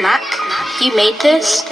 Mac, you made this?